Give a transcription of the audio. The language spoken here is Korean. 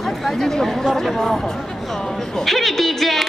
아, 해리 DJ